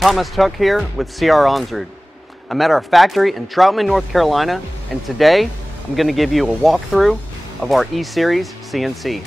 Thomas Tuck here with CR Onsrud. I'm at our factory in Troutman, North Carolina, and today I'm going to give you a walkthrough of our E-Series CNC.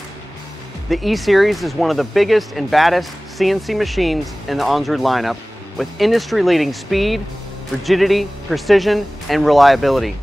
The E-Series is one of the biggest and baddest CNC machines in the Onsrud lineup with industry-leading speed, rigidity, precision, and reliability.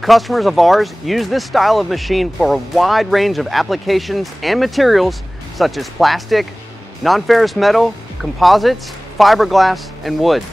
Customers of ours use this style of machine for a wide range of applications and materials such as plastic, non-ferrous metal, composites, fiberglass, and wood.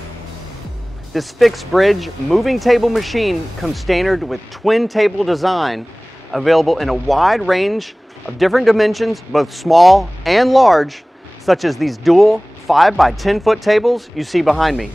This fixed bridge moving table machine comes standard with twin table design available in a wide range of different dimensions, both small and large, such as these dual 5 by 10 foot tables you see behind me.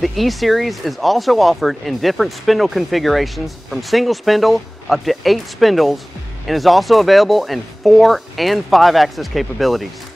The E-Series is also offered in different spindle configurations from single spindle up to eight spindles and is also available in four and five axis capabilities.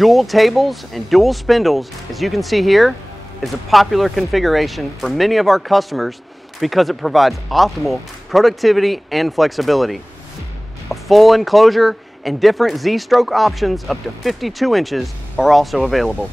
Dual tables and dual spindles, as you can see here, is a popular configuration for many of our customers because it provides optimal productivity and flexibility. A full enclosure and different Z-stroke options up to 52 inches are also available.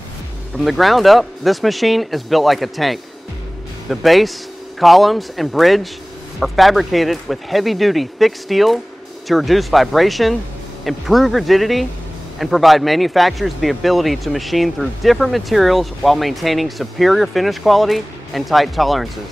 From the ground up, this machine is built like a tank. The base, columns, and bridge are fabricated with heavy-duty thick steel to reduce vibration, improve rigidity, and provide manufacturers the ability to machine through different materials while maintaining superior finish quality and tight tolerances.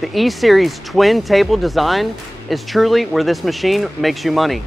The E-Series twin table design is truly where this machine makes you money.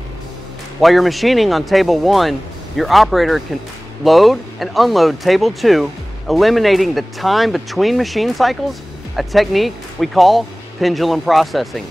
While you're machining on table one, your operator can load and unload table two, eliminating the time between machine cycles, a technique we call pendulum processing.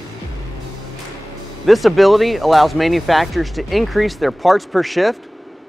This ability allows manufacturers to increase their parts per shift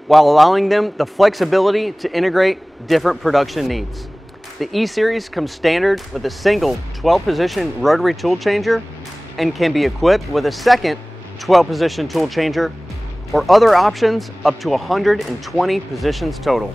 while allowing them the flexibility to integrate different production needs. The E-Series comes standard with a single 12-position rotary tool changer and can be equipped with a second 12-position tool changer or other options up to 120 positions total.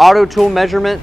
Auto tool measurement,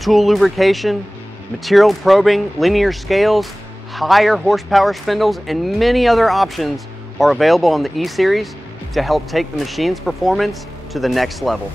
tool lubrication, material probing, linear scales, higher horsepower spindles, and many other options are available on the E-Series to help take the machine's performance to the next level.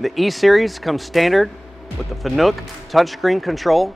The E-Series comes standard with the Fanuc touchscreen control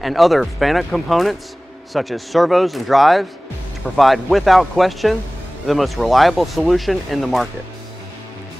and other FANUC components such as servos and drives to provide without question the most reliable solution in the market.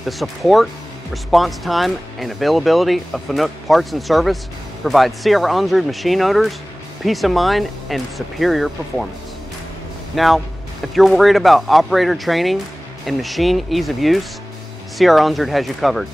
The support, response time, and availability of Fanuc parts and service provide CR Onsrud machine owners peace of mind and superior performance. Now, if you're worried about operator training and machine ease of use, CR Onsrud has you covered.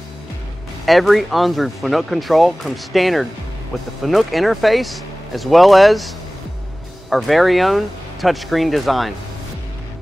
Every Onsrud Fanuc control comes standard with the Fanuc interface as well as our very own touchscreen design.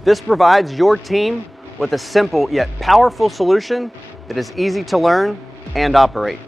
This provides your team with a simple yet powerful solution that is easy to learn and operate.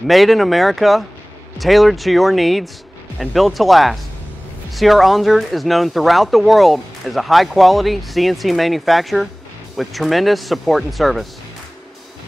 Made in America, tailored to your needs, and built to last, CR Onsrud is known throughout the world as a high quality CNC manufacturer with tremendous support and service.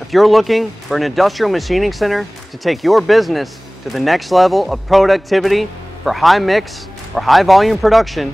If you're looking for an industrial machining center to take your business to the next level of productivity for high mix or high volume production,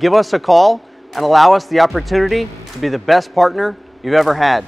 give us a call and allow us the opportunity to be the best partner you've ever had.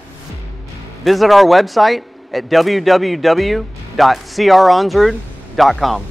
Visit our website at www.cronsrud.com.